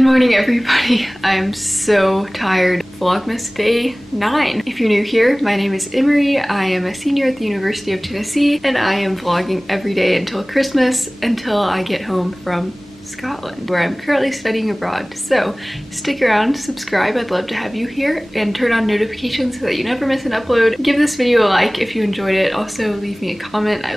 Good morning everybody. I'm so tired. Vlogmas day 9. If you're new here, my name is Emery. I am a senior at the University of Tennessee and I am vlogging every day until Christmas until I get home from Scotland where I'm currently studying abroad. So stick around, subscribe, I'd love to have you here and turn on notifications so that you never miss an upload. Give this video a like if you enjoyed it. Also leave me a comment. I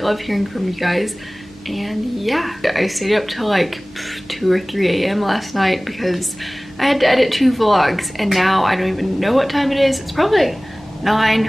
love hearing from you guys and yeah i stayed up till like 2 or 3 a.m last night because i had to edit two vlogs and now i don't even know what time it is it's probably like 9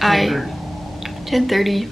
i 10:30.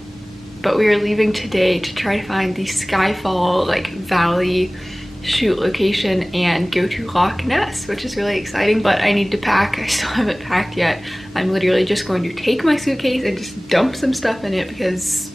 but we are leaving today to try to find the skyfall like valley shoot location and go to Loch Ness, which is really exciting, but I need to pack. I still haven't packed yet. I'm literally just going to take my suitcase and just dump some stuff in it because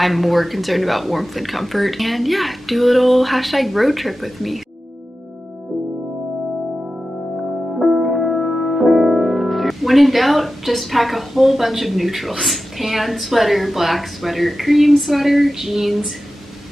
I'm more concerned about warmth and comfort. And yeah, do a little hashtag road trip with me. When in doubt, just pack a whole bunch of neutrals. Tan sweater, black sweater, cream sweater, jeans,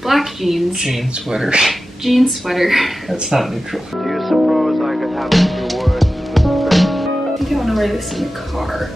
black jeans. Jean sweater. Jean sweater. That's not neutral. Do you suppose I could have a few words I think I want to wear this in the car.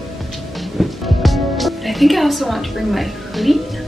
I think I also want to bring my hoodie.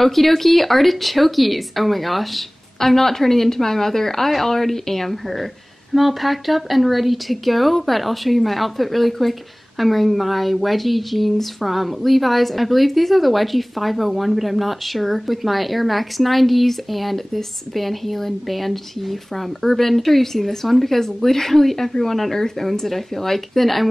Okie dokie artichokes. Oh my gosh. I'm not turning into my mother. I already am her. I'm all packed up and ready to go, but I'll show you my outfit really quick. I'm wearing my wedgie jeans from Levi's. I believe these are the wedgie 501, but I'm not sure. With my Air Max 90s and this Van Halen band tee from Urban. I'm sure you've seen this one because literally everyone on earth owns it, I feel like. Then I'm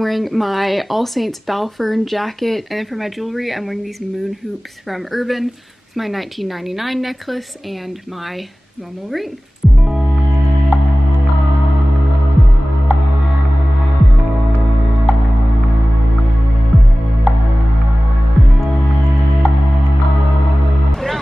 wearing my All Saints Balfern jacket. And then for my jewelry, I'm wearing these moon hoops from Urban. With my 1999 necklace and my normal ring.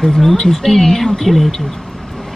The route is being calculated.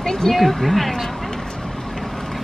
Thank Look you. at that.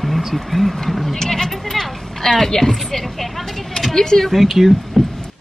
Fancy pants. Did you get everything else? Uh, yes. You did, okay. Have a good day. You too. Thank you.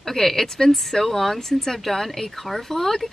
Okay, it's been so long since I've done a car vlog.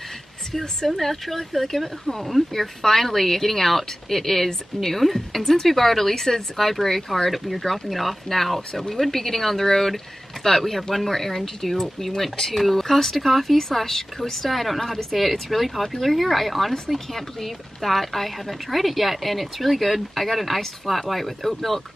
This feels so natural. I feel like I'm at home. We are finally getting out. It is noon. And since we borrowed Elisa's library card, we are dropping it off now. So we would be getting on the road, but we have one more errand to do. We went to Costa Coffee slash Costa. I don't know how to say it. It's really popular here. I honestly can't believe that I haven't tried it yet. And it's really good. I got an iced flat white with oat milk.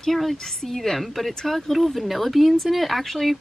Can't really see them, but it's got like little vanilla beans in it. Actually,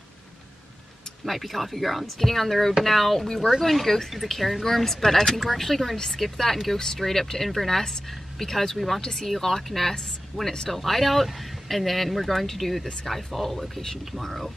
might be coffee grounds. Getting on the road now. We were going to go through the Cairngorms, but I think we're actually going to skip that and go straight up to Inverness because we want to see Loch Ness when it's still light out, and then we're going to do the Skyfall location tomorrow.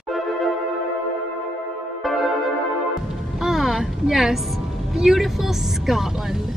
Ah, yes, beautiful Scotland.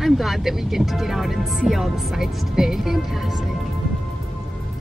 I'm glad that we get to get out and see all the sights today. Fantastic.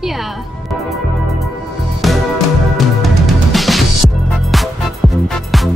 Yeah. Stop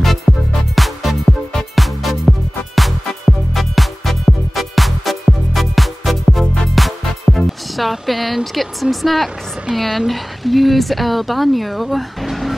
and get some snacks and use El Baño.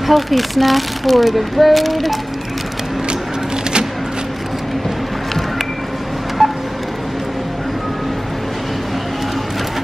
Healthy snack for the road.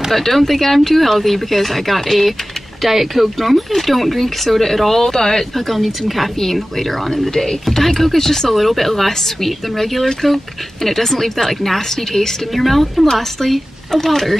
But don't think I'm too healthy because I got a Diet Coke. Normally I don't drink soda at all, but like I'll need some caffeine later on in the day. Diet Coke is just a little bit less sweet than regular Coke, and it doesn't leave that like nasty taste in your mouth. And lastly, a water.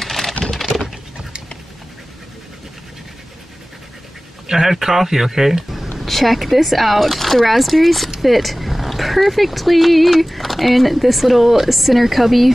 I had coffee, okay? Check this out. The raspberries fit perfectly in this little center cubby.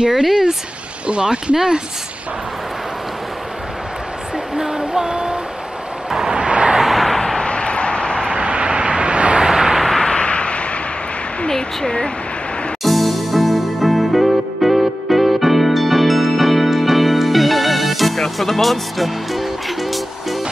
Here it is, Loch Ness. Sitting on a wall. nature. Go for the monster.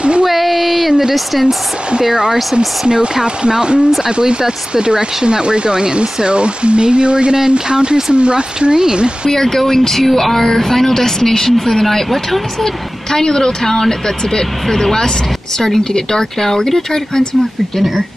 Way in the distance, there are some snow-capped mountains. I believe that's the direction that we're going in, so maybe we're gonna encounter some rough terrain. We are going to our final destination for the night. What town is it? Tiny little town that's a bit further west. It's starting to get dark now. We're gonna try to find somewhere for dinner.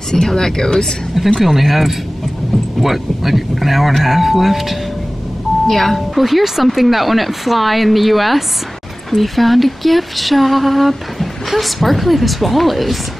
See how that goes. I think we only have, what, like an hour and a half left? Yeah. Well, here's something that wouldn't fly in the US. We found a gift shop. Look how sparkly this wall is.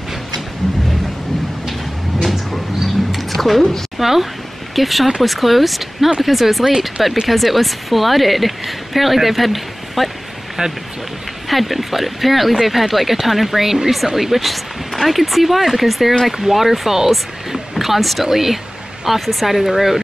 It's closed. It's closed? Well, gift shop was closed. Not because it was late, but because it was flooded. Apparently they've had, what? Had been flooded. Had been flooded. Apparently they've had like a ton of rain recently, which I could see why, because they're like waterfalls constantly off the side of the road.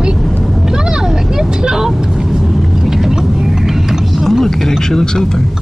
Wait, look, gift shop. Look, it actually looks open.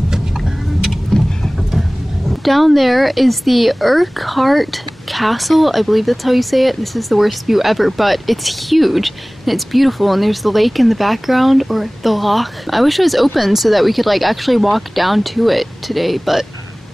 Down there is the Urquhart Castle. I believe that's how you say it. This is the worst view ever, but it's huge and it's beautiful. And there's the lake in the background or the loch. I wish it was open so that we could like actually walk down to it today, but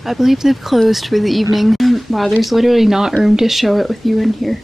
I believe they've closed for the evening. Wow, there's literally not room to show it with you in here.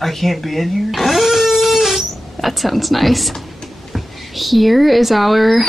I can't be in here? That sounds nice. Here is our.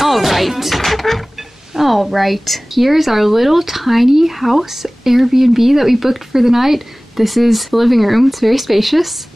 All right. All right. Here's our little tiny house Airbnb that we booked for the night. This is the living room. It's very spacious.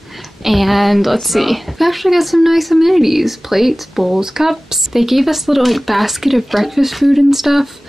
And let's see. We've actually got some nice amenities. Plates, bowls, cups. They gave us a little like basket of breakfast food and stuff.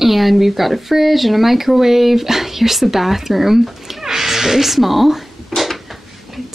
And we've got a fridge and a microwave. Here's the bathroom. It's very small.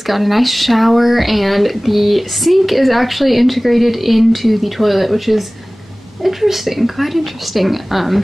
It's got a nice shower and the sink is actually integrated into the toilet, which is interesting, quite interesting. Um,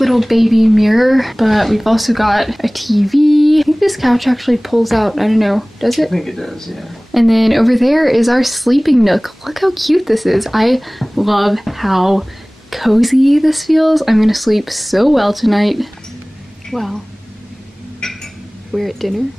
little baby mirror, but we've also got a TV. I think this couch actually pulls out. I don't know. Does it? I think it does, yeah. And then over there is our sleeping nook. Look how cute this is. I love how cozy this feels. I'm gonna sleep so well tonight. Well, we're at dinner.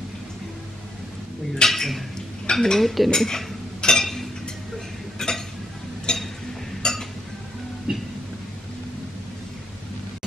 We're at dinner.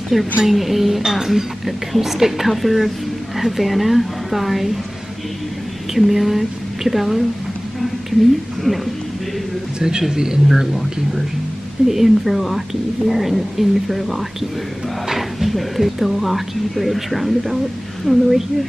They're playing a um, acoustic cover of Havana by Camila Cabello. Camille? No. It's actually the Inverlochy version. The Inverlochy. We're in Inverlochy. We went through the Lochy Bridge roundabout on the way here.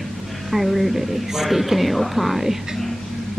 I ordered a steak and ale pie.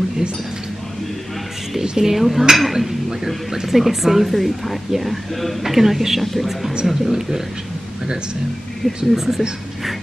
What is that? Steak and ale pie. Like, like a like It's like a savory pie, yeah. Kind of like a shepherd's pie. Sounds really good actually. I got salmon. This, this is a.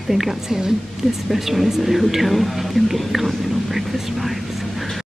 Bangkok salmon. This restaurant is at a hotel. I'm getting continental breakfast vibes.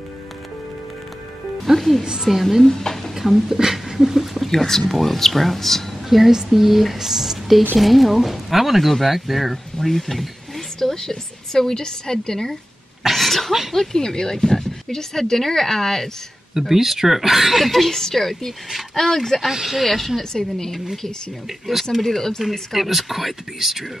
Okay, salmon, come through. You got some boiled sprouts. Here's the steak and ale. I want to go back there. What do you think? It's delicious. So we just had dinner. Stop looking at me like that. We just had dinner at The bistro. the bistro. The Alex. Actually, I shouldn't say the name in case you know there's somebody that lives in the it was quite the bistro.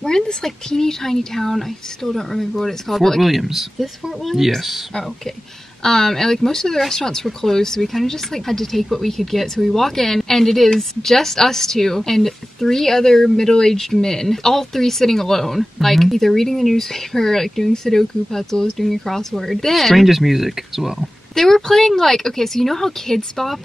We're in this like teeny tiny town. I still don't remember what it's called. Fort but, like, Williams. This Fort Williams. Yes. Oh, okay. Um, and like most of the restaurants were closed, so we kind of just like had to take what we could get. So we walk in, and it is just us two and three other middle-aged men, all three sitting alone, like either reading the newspaper, or, like doing Sudoku puzzles, doing a crossword. Then Strangest music as well. They were playing like okay, so you know how Kidz Bop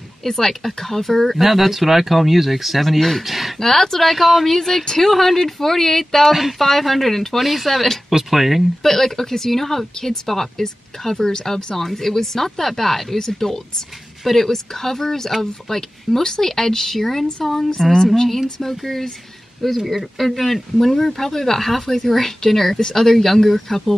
is like a cover. Now of, that's like, what I call music. 78 now that's what I call music. Two hundred forty-eight thousand five hundred and twenty-seven. was playing. But like, okay, so you know how Kidz Bop is covers of songs. It was not that bad. It was adults, but it was covers of like mostly Ed Sheeran songs. There was some mm-hmm. Chainsmokers. It was weird. And then when we were probably about halfway through our dinner, this other younger couple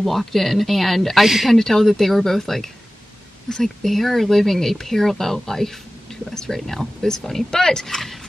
walked in, and I could kind of tell that they were both like, I was like, they are living a parallel life to us right now. It was funny, but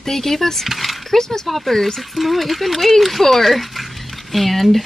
they gave us Christmas poppers. It's the moment you've been waiting for, and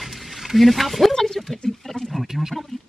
we're gonna pop. Oh, my camera's right.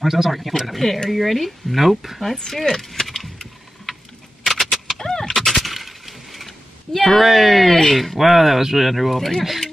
I'm so sorry. I can't hold it that way. Okay, are you ready? Nope. Let's do it. Ah! Yay! Hooray! Wow, that was really underwhelming.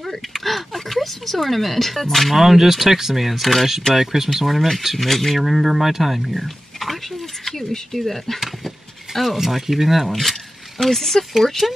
Really work. A Christmas ornament. That's My mom just texted me and said I should buy a Christmas ornament to make me remember my time here. Actually, that's cute. We should do that. Oh, I'm not keeping that one. oh, is this a fortune?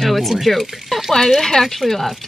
Oh, Oh, it's a joke. Why did I actually laugh?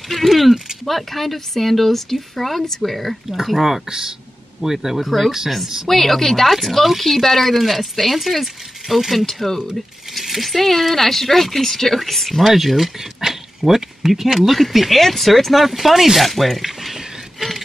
what kind of sandals do frogs wear? You Crocs. Wait, that wouldn't make sense. Wait, Oh okay, that's gosh. low key better than this. The answer is open toed. Just saying, I should write these jokes. My joke. What? You can't look at the answer. It's not funny that way.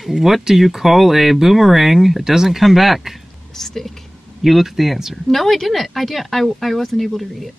What do you call a boomerang that doesn't come back? Stick. You looked at the answer. No, I didn't. I didn't. I, I wasn't able to read it.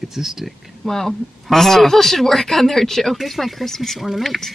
It's a stick. Wow. These people should work on their joke. Here's my Christmas ornament.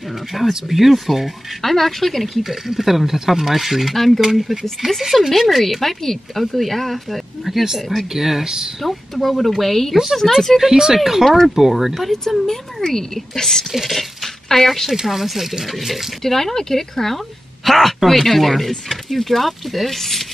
I don't know if Oh, it's what it is. beautiful. I'm actually gonna keep it. I'm gonna Put that on the top of my tree. I'm going to put this. This is a memory. It might be ugly AF, but I guess. I guess. Don't throw it away. Yours It's, is nicer than mine. it's a piece of cardboard. But it's a memory. A stick. I actually promise I didn't read it. Did I not get a crown? Ha! Wait, the no, floor. there it is. You dropped this.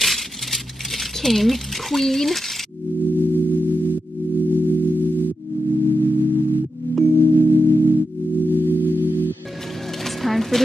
King, queen.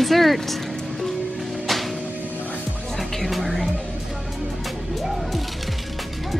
Dessert. What's that kid wearing?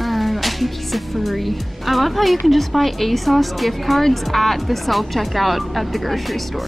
Um, I think he's a furry. I love how you can just buy ASOS gift cards at the self checkout at the grocery store.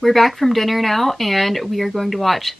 We're back from dinner now, and we are going to watch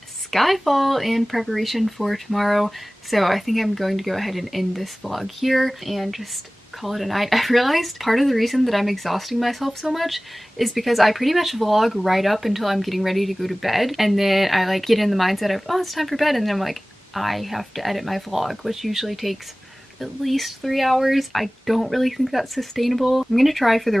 Skyfall in preparation for tomorrow. So I think I'm going to go ahead and end this vlog here and just call it a night. I realized part of the reason that I'm exhausting myself so much is because I pretty much vlog right up until I'm getting ready to go to bed and then I like get in the mindset of oh it's time for bed and then I'm like I have to edit my vlog which usually takes at least three hours. I don't really think that's sustainable. I'm gonna try for the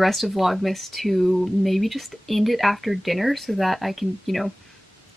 rest of Vlogmas to maybe just end it after dinner so that I can, you know,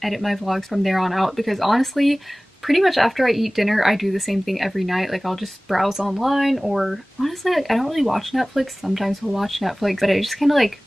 edit my vlogs from there on out because honestly, pretty much after I eat dinner, I do the same thing every night. Like I'll just browse online or honestly, like, I don't really watch Netflix. Sometimes we'll watch Netflix, but I just kind of like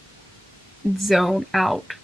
zone out.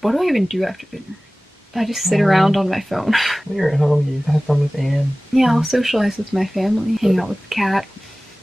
What do I even do after dinner? I just sit Um, around on my phone. When you're at home, you have fun with Anne. yeah, I'll socialize with my family, hang out with the cat.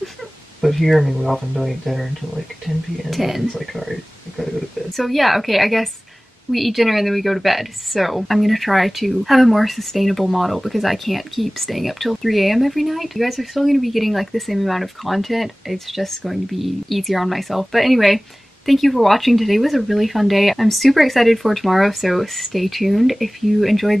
But here, I mean, we often don't eat dinner until like 10 p.m. 10. It's like, alright, I gotta go to bed. So yeah, okay, I guess we eat dinner and then we go to bed. So I'm gonna try to have a more sustainable model because I can't keep staying up till 3 a.m. every night. You guys are still gonna be getting like the same amount of content. It's just going to be easier on myself. But anyway, thank you for watching. Today was a really fun day. I'm super excited for tomorrow, so stay tuned. If you enjoyed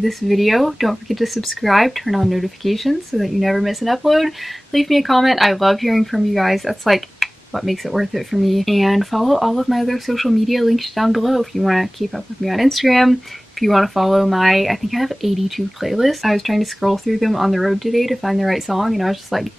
this video, don't forget to subscribe, turn on notifications so that you never miss an upload. Leave me a comment. I love hearing from you guys. That's like what makes it worth it for me. And follow all of my other social media linked down below if you want to keep up with me on Instagram. If you want to follow my, I think I have 82 playlists. I was trying to scroll through them on the road today to find the right song, and I was just like,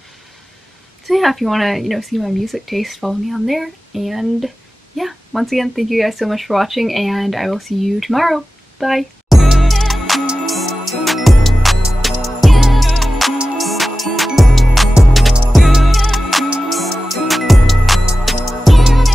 so yeah, if you want to, you know, see my music taste, follow me on there. And yeah, once again, thank you guys so much for watching, and I will see you tomorrow. Bye.